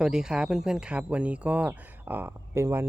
สวัสดีครับเพื่อนๆครับ วันนี้ก็เป็นวัน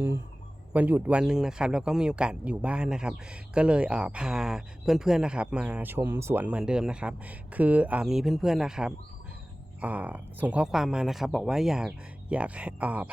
วันหยุดวันหนึ่งนะครับแล้วก็มีโอกาสอยู่บ้านนะครับ ก็เลยเอ่อพาเพื่อนๆนะครับ มาชมสวนเหมือนเดิมนะครับ คืออมีเพื่อนๆนะครับส่งข้อความมานะครับ บอกว่าอยากอยาก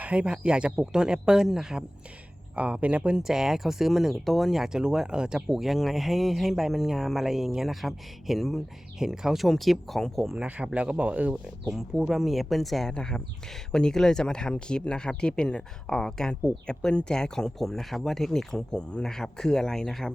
ให้อยากจะปลูกต้นแอปเปิลนะครับ เป็นแอปเปิลแจ๊สเขาซื้อมาหนึ่งต้น อยากจะรู้ว่าเออจะปลูกยังไงให้ให้ใบมันงามอะไรอย่างเงี้ยนะครับ เห็นเห็นเขาชมคลิปของผมนะครับ แล้วก็บอกเออผมพูดว่ามีแอปเปิลแจ๊สนะครับ วันนี้ก็เลยจะมาทำคลิปนะครับที่เป็นออการปลูกแอปเปิลแจ๊สของผมนะครับ ว่าเทคนิคของผมนะครับคืออะไรนะครับ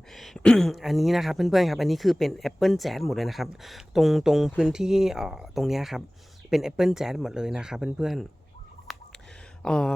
อันนี้นะครับเพื่อนๆครับ อันนี้คือเป็นแอปเปิลแจ๊สหมดเลยนะครับ ตรงตรงพื้นที่ออตรงเนี้ยครับ เป็นแอปเปิลแจ๊สหมดเลยนะครับเพื่อนๆ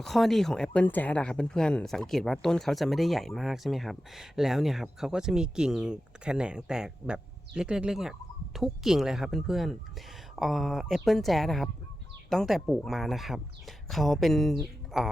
ข้อดีของแอปเปิลแจ๊สอะครับเพื่อนๆ สังเกตว่าต้นเขาจะไม่ได้ใหญ่มากใช่ไหมครับ แล้วเนี่ยครับเขาก็จะมีกิ่งแขนงแตกแบบเล็กๆๆเนี่ยทุกกิ่งเลยครับเพื่อนๆแอปเปิลแจ๊สนะครับตั้งแต่ปลูกมานะครับเขาเป็น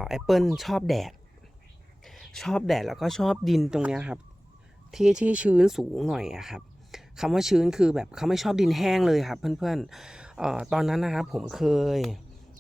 แอปเปิลชอบแดด ชอบแดดแล้วก็ชอบดินตรงเนี้ยครับ ที่ที่ชื้นสูงหน่อยอะครับคำว่าชื้นคือแบบเขาไม่ชอบดินแห้งเลยครับเพื่อนๆออตอนนั้นนะครับผมเคย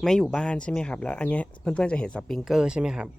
ไม่อยู่บ้านใช่ไหมครับ แล้วอันนี้เพื่อนๆจะเห็นสปริงเกอร์ใช่ไหมครับ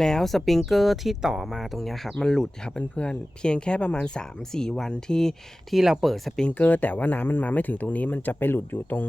แล้วสปริงเกอร์ที่ต่อมาตรงนี้ครับ มันหลุดครับเพื่อนๆเพียงแค่ประมาณ 3-4 วันที่ที่เราเปิดสปริงเกอร์แต่ว่าน้ำมันมาไม่ถึงตรงนี้ มันจะไปหลุดอยู่ตรง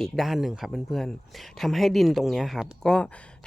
อีกด้านหนึ่งครับเพื่อนๆทำให้ดินตรงนี้ครับ ก็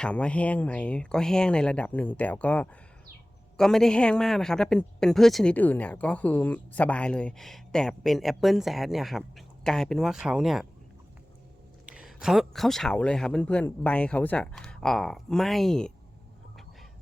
ถามว่าแห้งไหมก็แห้งในระดับหนึ่งแต่ก็ก็ไม่ได้แห้งมากนะครับ ถ้าเป็นเป็นพืชชนิดอื่นเนี่ยก็คือสบายเลย แต่เป็นแอปเปิลแซดเนี่ยครับกลายเป็นว่าเขาเนี่ย เขาเขาเฉาเลยครับเพื่อนๆใบเขาจะออไหม้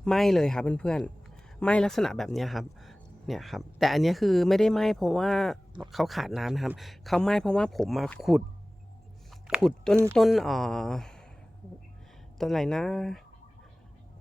ไหม้เลยครับเพื่อนๆไหม้ลักษณะแบบนี้ครับเนี่ยครับแต่อันนี้คือไม่ได้ไหม้เพราะว่าเขาขาดน้ำนะครับเขาไหม้เพราะว่าผมมาขุด ขุดต้นต้นอ่อต้นอะไรนะ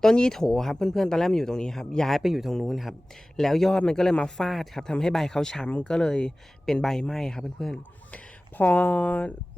ต้นยี่โถครับเพื่อนๆตอนแรกมันอยู่ตรงนี้ครับ ย้ายไปอยู่ตรงนู้นครับ แล้วยอดมันก็เลยมาฟาดครับทำให้ใบเขาช้ำก็เลยเป็นใบไหม้ครับเพื่อนๆ พอ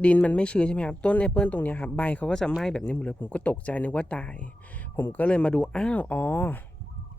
ดินมันไม่ชื้นใช่ไหมครับต้นแอปเปิลตรงนี้ครับใบเขาก็จะไหม้แบบนี้หมดเลย ผมก็ตกใจนึกว่าตาย ผมก็เลยมาดูอ้าวอ๋อ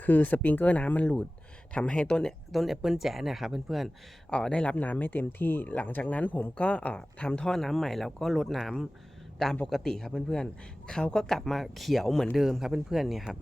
คือสปริงเกอร์น้ำมันหลุดทำให้ต้นต้นแอปเปิลแจ๊เนี่ยครับเพื่อนๆอ่อได้รับน้ำไม่เต็มที่หลังจากนั้นผมก็ออทำท่อน้ำใหม่แล้วก็ลดน้ำตามปกติครับเพื่อนๆเขาก็กลับมาเขียวเหมือนเดิมครับเพื่อนๆเนี่ยครับ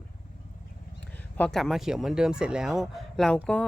พอกลับมาเขียวเหมือนเดิมเสร็จแล้ว เราก็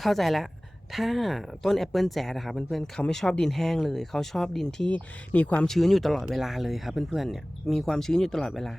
เข้าใจแล้ว ถ้าต้นแอปเปิลแจ๊ดอะครับเพื่อนๆเขาไม่ชอบดินแห้งเลย เขาชอบดินที่มีความชื้นอยู่ตลอดเวลาเลยครับเพื่อนๆเนี่ยมีความชื้นอยู่ตลอดเวลา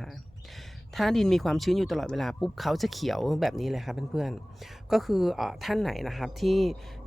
ถ้าดินมีความชื้นอยู่ตลอดเวลาปุ๊บเขาจะเขียวแบบนี้เลยครับเพื่อนๆก็คืออท่านไหนนะครับที่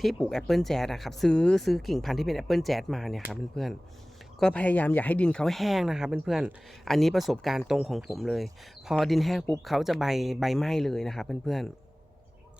ที่ปลูกแอปเปิลแจ๊ดนะครับซื้อซื้อกิ่งพันธุ์ที่เป็นแอปเปิลแจ๊ดมาเนี่ยครับเพื่อนๆก็พยายามอย่าให้ดินเขาแห้งนะครับเพื่อนๆ อันนี้ประสบการณ์ตรงของผมเลย พอดินแห้งปุ๊บเขาจะใบใบไหม้เลยนะครับเพื่อนๆ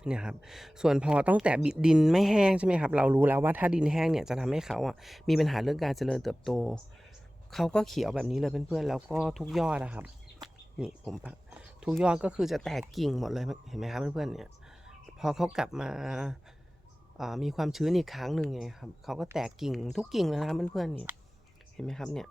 เนี่ยครับส่วนพอต้องแต่บิดดินไม่แห้งใช่ไหมครับ เรารู้แล้วว่าถ้าดินแห้งเนี่ยจะทำให้เขาอะมีปัญหาเรื่องการเจริญเติบโต เขาก็เขียวแบบนี้เลยเพื่อนๆแล้วก็ทุกยอดนะครับ นี่ผมทุกยอดก็คือจะแตกกิ่งหมดเลยเห็นไหมครับเพื่อนๆเนี่ย พอเขากลับมาอ่ามีความชื้นอีกครั้งหนึ่งไงครับเขาก็แตกกิ่งทุกกิ่งเลยนะครับเพื่อนๆนี่เห็นไหมครับเนี่ย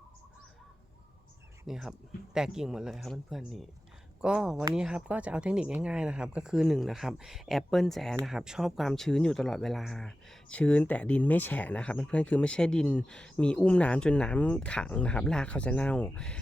นี่ครับ แตกกิ่งหมดเลยครับเพื่อนๆนี่ ก็วันนี้ครับก็จะเอาเทคนิคง่ายๆนะครับ ก็คือ1นงนะครับแอปเปิลแจนะครับชอบความชื้นอยู่ตลอดเวลา ชื้นแต่ดินไม่แฉะนะครับเพื่อนๆคือไม่ใช่ดินมีอุ้มน้ำจนน้ำขังนะครับรากเขาจะเน่า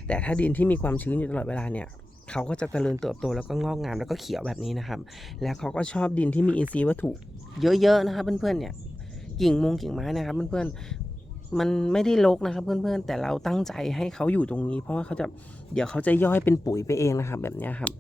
แต่ถ้าดินที่มีความชื้นอยู่ตลอดเวลาเนี่ยเขาก็จะเจริญเติบโตแล้วก็งอกงามแล้วก็เขียวแบบนี้นะครับ แล้วเขาก็ชอบดินที่มีอินทรีย์วัตถุเยอะๆนะครับเพื่อนๆเนี่ยกิ่งมงกิ่งไม้นะครับเพื่อนๆ มันไม่ได้รกนะครับเพื่อนๆ แต่เราตั้งใจให้เขาอยู่ตรงนี้ เพราะว่าเขาจะเดี๋ยวเขาจะย่อยเป็นปุ๋ยไปเองนะครับ แบบนี้ครับ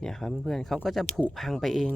เนี่ยครับเพื่อนๆเขาก็จะผุพังไปเอง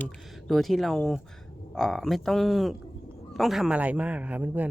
โดยที่เราเอ่อไม่ต้องต้องทำอะไรมากครับเพื่อน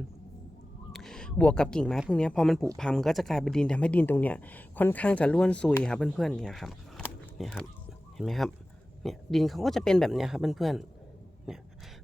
ๆ บวกกับกิ่งไม้พวกเนี้ยพอมันผุพังก็จะกลายเป็นดินทำให้ดินตรงเนี้ยค่อนข้างจะร่วนซุยครับเพื่อนๆเนี่ยครับเนี่ยครับเห็นไหมครับเนี่ยดินเขาก็จะเป็นแบบเนี้ยครับเพื่อนๆเนี่ย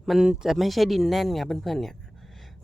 มันจะไม่ใช่ดินแน่นไงเพื่อนๆเนี่ย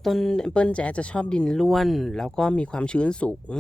ต้นแอปเปิลแจ๊จะชอบดินร่วน แล้วก็มีความชื้นสูง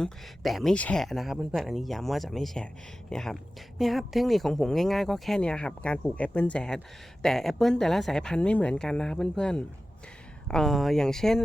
แต่ไม่แฉะนะครับเพื่อนๆอันนี้ย้ำว่าจะไม่แฉะเนี่ยครับเนี่ยครับเทคนิคของผมง่ายๆ ก็แค่นี้ครับการปลูกแอปเปิลแจ๊สแต่แอปเปิลแต่ละสายพันธุ์ไม่เหมือนกันนะครับเพื่อนๆเอ่ออย่างเช่น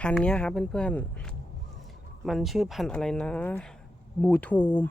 พันธุ์นี้ครับเพื่อนๆมันชื่อพันธุ์อะไรนะบูทูม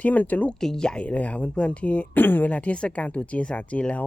ที่มันจะลูกใหญ่ๆเลยครับเพื่อนๆที่เวลาเทศกาลตรุษจีนศาสตร์จีนแล้ว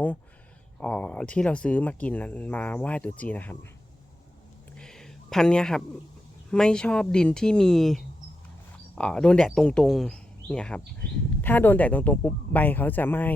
อ๋อที่เราซื้อมากินนั้นมาไหว้ตรุษจีนนะครับ พันธุ์เนี้ยครับ ไม่ชอบดินที่มีโดนแดดตรงๆเนี่ยครับ ถ้าโดนแดดตรงๆปุ๊บใบเขาจะไหม้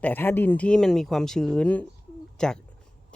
แต่ถ้าดินที่มันมีความชื้นจาก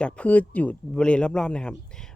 จากพืชอยู่บริเวณรอบๆนะครับ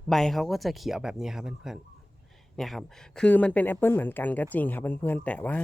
ใบเขาก็จะเขียวแบบนี้ครับเพื่อนๆเนี่ยครับ คือมันเป็นแอปเปิลเหมือนกันก็จริงครับเพื่อนๆแต่ว่า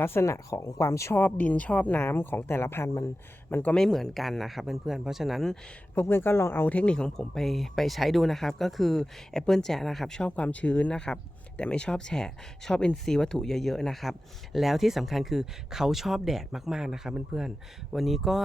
ลักษณะของความชอบดินชอบน้ำของแต่ละพันธุ์มันมันก็ไม่เหมือนกันนะครับเพื่อนๆ เพราะฉะนั้นเพื่อนๆก็ลองเอาเทคนิคของผมไปไปใช้ดูนะครับ ก็คือแอปเปิลแจ๊นะครับชอบความชื้นนะครับแต่ไม่ชอบแฉะชอบอินทรีย์วัตถุเยอะๆนะครับ แล้วที่สำคัญคือเขาชอบแดดมากๆนะครับเพื่อนๆ วันนี้ก็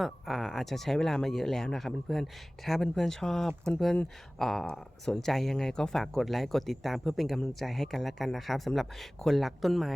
อาจจะใช้เวลามาเยอะแล้วนะครับเพื่อนๆ ถ้าเพื่อนๆชอบเพื่อนๆอ่าสนใจยังไงก็ฝากกดไลค์กดติดตามเพื่อเป็นกำลังใจให้กันละกันนะครับสำหรับคนรักต้นไม้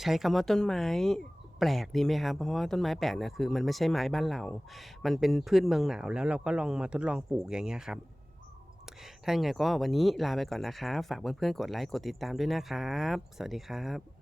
ใช้คำว่าต้นไม้แปลกดีไหมครับ เพราะว่าต้นไม้แปลกเนี่ยคือมันไม่ใช่ไม้บ้านเรา มันเป็นพืชเมืองหนาว แล้วเราก็ลองมาทดลองปลูกอย่างเงี้ยครับ ถ้าอย่างไงก็วันนี้ลาไปก่อนนะครับ ฝากเพื่อนๆกดไลค์กดติดตามด้วยนะครับ สวัสดีครับ